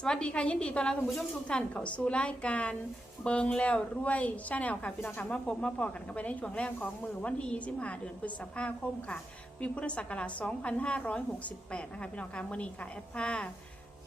สวัสดีค่ะยินดีต้อนรับท่านผู้ชมทุกท่านเข้าสู่รายการเบิงแล้วรวยชาแนลค่ะพี่น้องค่ะมาพบมาพอกันกันไปในช่วงแรกของมือวันที่25เดือนพฤษภาคมค่ะปีพุทธศักราช2568 นะคะพี่น้องค่ะมื่อนี้ค่ะแอดผ้า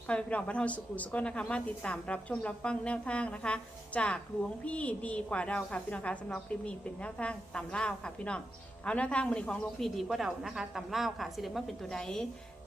พาพี่น้องบรรเทาสุขุสุขนะคะมาติดตามรับชมรับฟังแนวทางนะคะ จากหลวงพี่ดีกว่าเดาค่ะพี่น้องค่ะสำหรับคลิปนี้เป็นแนวทางตำเล่าค่ะพี่น้องเอาแนวทางมือนี้ของหลวงพี่ดีกว่าเดานะคะตำเล่าค่ะสิเดมาเป็นตัวใด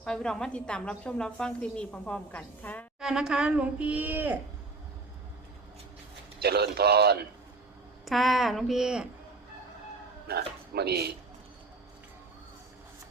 ไปพี่น้องมาติดตามรับชมรับฟังคลิปนี้พร้อม ๆ กันค่ะ นะคะหลวงพี่ เจริญพร ค่ะหลวงพี่นะเมื่อนี้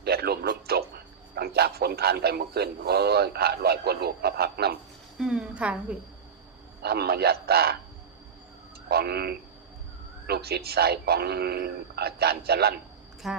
แดดลมลบตก หลังจากฝนทานไปเมื่อคืนโอ้ยพระลอยกว่าลูกมาพักน้อืมค่ะหลวงพี่ำธรรมยาตราของลูกศิษย์สายของอาจารย์จรันค่ะ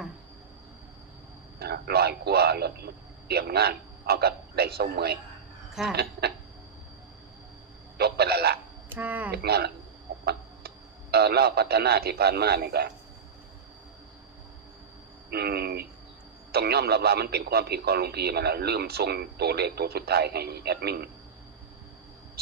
นะลอยกว่ารถเตรียมงาน เอากับได้เศร้าเมอยค่ะ ยกไปและละ ค่ะ เก็บงานละ เออเล่าพัฒนาที่ผ่านมานี่ก็อืมต้องยอมรับว่ามันเป็นความผิดของหลุงพีมันนะลืมส่งตัวเลขตัวสุดท้ายให้แอดมิน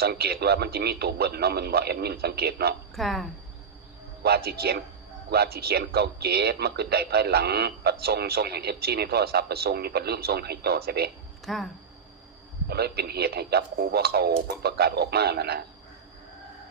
สังเกตว่ามันจะมีตัวเบิ้ลเนาะมันบอกแอดมินสังเกตเนาะค่ะ ว่าที่เขียนว่าที่เขียนเก้าเกตมันคือได้ภายหลังปัดส่งส่งให้เอฟซีในโทรศัพท์ปัดส่งนี่ปัดลืมส่งให้จอเสียเด้ค่ะก็เลยเป็นเหตุให้จับครูบ่เขาผลประกาศออกมาน่ะนะ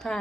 ค่ะ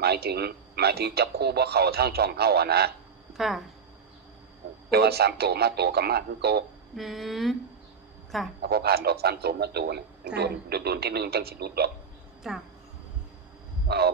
หมายถึง หมายถึงจับครูบ่เขาทางช่องเฮาอะนะค่ะแต่ว่าสามตัวมาตัวกับมาคือโกอืมค่ะถ้าพอผ่านดอกสามตัวมาตัวน่ะค่ะโดนโดนที่หนึ่งจังสิรุดดอกจ้ะเอ่อ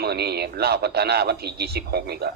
มื่อนี้เล่าวพัฒนาวันที่ยี่สิบหกนี่ก็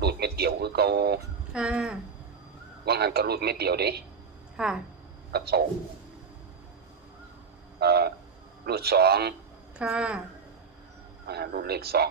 รูดเม็ดเดียวคือเก่าค่ะวังหันก็รูดเม็ดเดียวเด้ค่ะกับสองเอ่อรูดสองค่ะอ่ารูด เลขสอง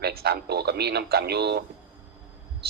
เลขสามตัวก็มีน้ำกันอยู่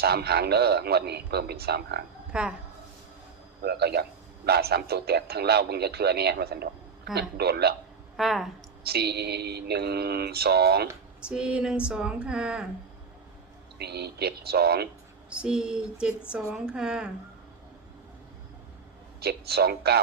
สามหางเด้องวดนี้เพิ่มเป็นสามหางค่ะ เพื่อก็อยากได้สามตัวแตกทั้งเล่าวเบึงจะเทือเนี่ยมาสันดอกค่ะ โดนแล้วค่ะสี่หนึ่งสองสี่หนึ่งสองค่ะสี่เจ็ดสองสี่เจ็ดสองค่ะเจ็ดสองเก้า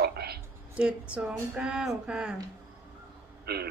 เจ็ดสองเก้าค่ะ อืม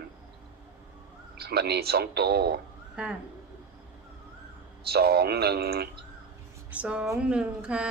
บันนี้สองตัวค่ะสองหนึ่งสองหนึ่งค่ะ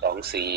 สองสี่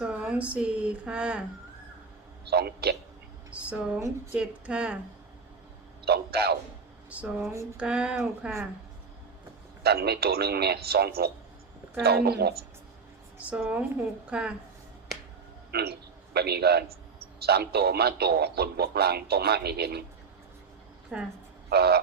สองสี่ค่ะสองเจ็ดสองเจ็ดค่ะสองเก้าสองเก้าค่ะตันไม่ตัวหนึ่งเนี่ยสองหกกัเก้านกับหกสองหกค่ะ อืมบันนี้ก็สามตัวมาตัวบนบวกลางตรงมาให้เห็น ค่ะเอ่อ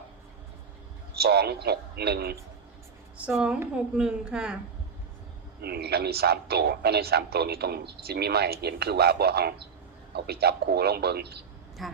สองหกหนึ่งสองหกหนึ่งค่ะ อืมแล้วมีสามตัวภายในสามตัวนี้ต้องสิมีไม่เห็นคือว่าบ่เอาเอาไปจับคู่ลองเบิงค่ะ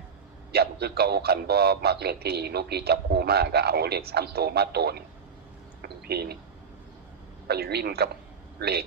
ยันคือเก่าขันบ่มักเลขที่ลูกพี่จับคู่มากก็เอาเลขสามตัวมาตัวนี่ลูกพี่นี่ไปวิ่นกับเลข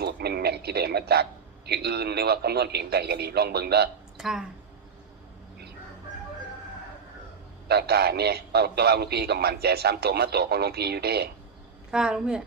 ลูดแม่นๆที่ได้มาจากที่อื่นหรือว่าคำนวณเองได้ก็ดีลองเบิ่งเด้อค่ะ ตากาเนี่ยแต่ว่าลูกพี่ก็มั่นใจสามตัวมาตัวของหลวงพี่อยู่เด้ค่ะลุงพี่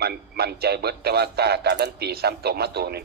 มันมั่นใจเบิดแต่ว่ากล้าการันตีสามตัวมาตัวนี่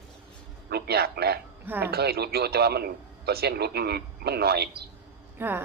รุดยากนะค่ะมันเคยรุดอยู่แต่ว่ามันเปอร์เซ็นต์รุดมันมันน้อย ค่ะ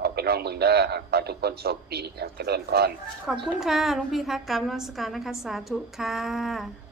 เอาไปลองเบิ่งเด้อขอให้ทุกคนโชคดีนะเจริญพรขอบคุณค่ะลุงพี่คะกรรมนมัสการนะคะ สาธุค่ะ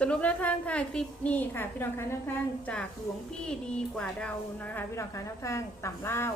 สรุปแนวทางค่ะคลิปนี้ค่ะ พี่น้องคะแนวทางจากหลวงพี่ดีกว่าเดานะคะ พี่น้องคะแนวทางต่ำเล่า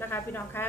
นะคะ พี่น้องคะ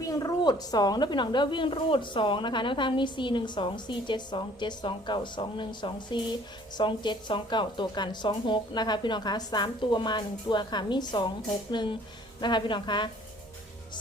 วิ่งรูด2เด้อพี่น้องเด้อวิ่งรูด 2 นะคะแนวทางมี4 1 2 4 7 2 7 2 9 2 1 2 4 2 7 2 9 ตัวกัน 2 6 นะคะ พี่น้องคะ3ตัวมา 1 ตัวค่ะมี 2 6 1 นะคะ พี่น้องคะ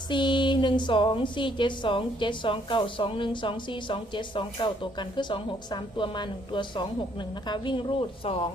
สี่หนึ่งสองสี่เจ็ดสองเจ็ดสองเก้าสองหนึ่งสองสี่สองเจ็ดสองเก้าตัวกันคือสองหกสามตัวมาหนึ่งตัวสองหกหนึ่งนะคะ วิ่งรูดสอง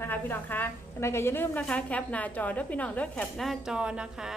นะคะพี่น้องคะยังไงก็อย่าลืมนะคะ แคปหน้าจอเด้อพี่น้องเด้อแคปหน้าจอนะคะ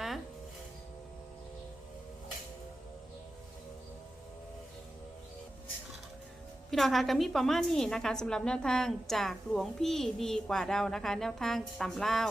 พี่น้องคะก็มีประมาณนี้นะคะสำหรับแนวทางจากหลวงพี่ดีกว่าเรานะคะ แนวทางตำเล่า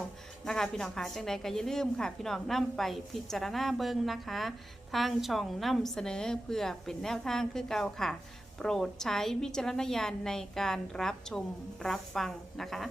นะคะ พี่น้องคะจังใดก็อย่าลืมค่ะ พี่น้องนํไปพิจารณาเบิ้งนะคะ ทางช่องนำเสนอเพื่อเป็นแนวทางคือเก่าค่ะ โปรดใช้วิจารณญาณในการรับชมรับฟังนะคะ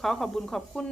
ขอขอบบุญขอบคุณ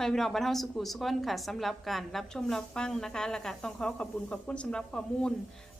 พ่อพี่น้องบ้านเฮาสุขุสุขนค่ะสำหรับการรับชมรับฟังนะคะ แล้วก็ต้องขอขอบบุญขอบคุณสำหรับข้อมูล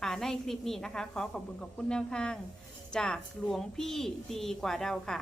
อ่าในคลิปนี้นะคะ ขอขอบบุญขอบคุณแนวทาง จากหลวงพี่ดีกว่าเดาค่ะ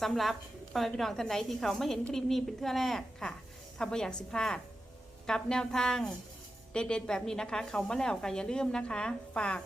สำหรับพ่อพี่น้องท่านใดที่เขาไม่เห็นคลิปนี้เป็นเทื่อแรกค่ะถ้าบ่อยากสิพลาด กับแนวทางเด็ดๆแบบนี้นะคะ เขามาแล้วก็อย่าลืมนะคะ ฝาก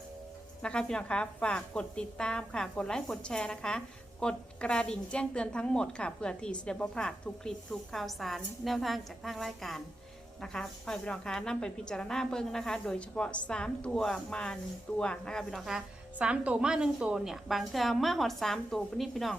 นะคะพี่น้องคะฝากกดติดตามค่ะ กดไลค์กดแชร์นะคะ กดกระดิ่งแจ้งเตือนทั้งหมดค่ะเพื่อที่จะได้บ่พลาดทุกคลิปทุกข่าวสาร แนวทางจากทางรายการนะคะพ่อพี่น้องคะนำไปพิจารณาเบิ่งนะคะ โดยเฉพาะ 3 ตัวมาหนึ่งตัวนะคะพี่น้องคะสามตัวมาหนึ่งตัวเนี่ยบางเทื่อมาหอดสามตัวปานนี้พี่น้อง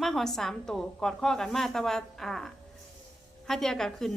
มาหอดสามตัวกอดข้อกันมาแต่ว่าอ่าห้าเทียก็ขึ้น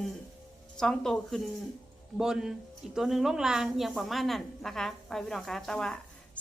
สองตัวขึ้นบนอีกตัวหนึ่งลงลางอย่างประมาณนั้นนะคะไปพี่น้องคะแต่ว่า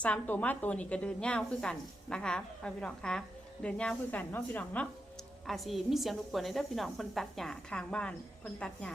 สามตัวมาตัวนี่ก็เดินยาวคือกันนะคะไปพี่น้องคะ เดินยาวคือกันเนาะพี่น้องเนาะอาจสิมีเสียงรบกวนในเด้อพี่น้องเพิ่นตัดหญ้าข้างบ้านเพิ่นตัดหญ้า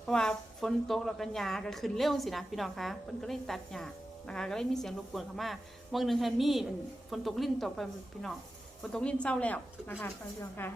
เพราะว่าฝนตกแล้วกันหญ้าก็ขึ้นเร็วสินะพี่น้องคะเพิ่นก็เลยตัดหญ้านะคะก็เลยมีเสียงรบกวนเข้ามาบางหนึงให้มีเป็นฝนตกลิ้นตกไปพี่น้องฝนตกลิ้นเศร้าแล้วนะคะพี่น้องคะ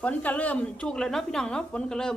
ฝนก็เริ่มชุกแล้วเนาะพี่น้องเนาะฝนก็เริ่ม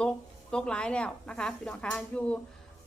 ตกตกหลายแล้วนะคะ พี่น้องคะอยู่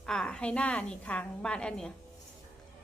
อ่าให้หน้านี่ข้างบ้านแอนเนี่ย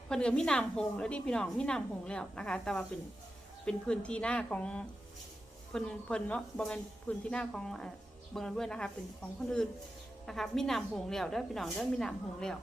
เพิ่นก็มีน้ำหงแล้วที่พี่น้องมีน้ำหงแล้วนะคะ แต่ว่าเป็นเป็นพื้นที่หน้าของเพิ่นเพิ่นเนาะบ่แม่นพื้นที่หน้าของเบิ่งด้วยนะคะ เป็นของคนอื่นนะคะมีน้ำหงแล้วเด้พี่น้องเด้มีน้ำหงแล้ว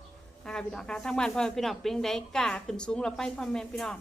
นะคะพี่น้องคะทางบ้านพ่อแม่พี่น้องเป็นไดกล้าขึ้นสูงแล้วไปพ่อแม่พี่น้อง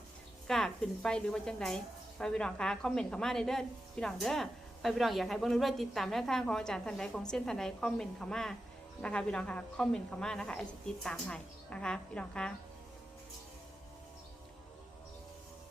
กล้าขึ้นไปหรือว่าจังไดพ่อแม่พี่น้องคะคอมเมนต์เข้ามาได้เด้อพี่น้องเด้อไปพี่น้องอยากให้เบิ่งแล้วด้วยติดตามแนวทางของอาจารย์ท่านใดของเส้นท่านใดคอมเมนต์เข้ามานะคะพี่น้องคะคอมเมนต์เข้ามานะคะไอ้สิติดตามให้นะคะพี่น้องคะ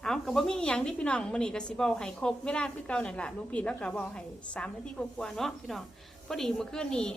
เอาก็บ่มีอหย่างที่พี่น้องมื้อนี้ก็สิเว้าให้ครบเวลาคือเก่านั่นล่ะลวงพี่แล้วก็เว้าให้3นาทีกว่าๆเนาะพี่น้องพอดีเมื่อคืนนี้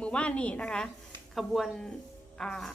มือว่านนี้นะคะ ขบวนอ่า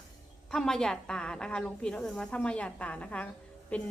ธรรมยาตานะคะลวงพี่เราเอ่ยว่าธรรมยาตานะคะ เป็น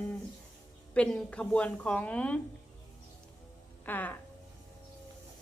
เป็นขบวนของอ่า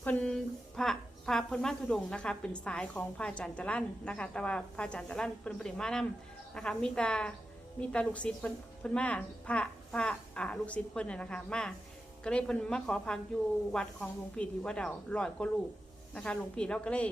พนพระพระพนมาทุดงนะคะ เป็นสายของพระอาจารย์จรันนะคะ แต่ว่าพระอาจารย์จรันเพิ่นบ่ได้มานํนะคะมีต่มีตาลูกศิษย์พนพนมาพระ พระอ่าลูกศิษย์เพิ่นน่ะนะคะ มาก็เลยเพิ่นมาขอพักอยู่วัดของหลวงพี่ที่วัดเดาร้อยกว่าลูกนะคะหลวงพี่เราก็เลย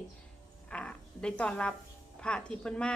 อ่าได้ต้อนรับพระที่เพิ่นมา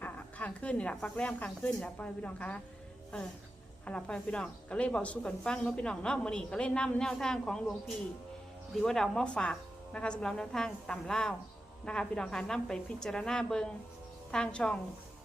อ่าค้างคืนนี่แหละพักแรมค้างคืนนี่แหละพ่อพี่น้องคะเออเอาล่ะพ่อพี่น้องก็เลยบอกสู้กันฟังเนาะพี่น้องเนาะมื้อนี้ก็เลยนํแนวทางของหลวงพี่ดีว่าเดามาฝากนะคะสำหรับแนวทางต่ำเล่านะคะพี่น้องคะนํไปพิจารณาเบิงทางช่อง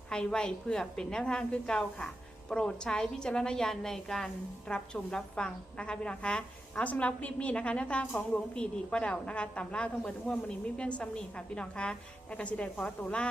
ให้ไว้เพื่อเป็นแนวทางคือเก่าค่ะ โปรดใช้วิจารณญาณในการรับชมรับฟังนะคะพี่น้องคะเอาสำหรับคลิปนี้นะคะแนวทางของหลวงพีดีกว่าเดานะคะต่ำล่าทั้งหมดทั้งมวลมันนี้มีเพียงซ้ำนี่ค่ะพี่น้องคะและกซิได้ขอตัวล่า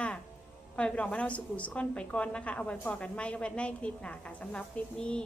พอยพี่น้องบ้านเราสุขุสุขอนไปก่อนนะคะ เอาไว้พอกันไม่ก็ไปในคลิปหน้าค่ะสำหรับคลิปนี้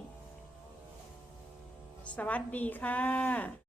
สวัสดีค่ะ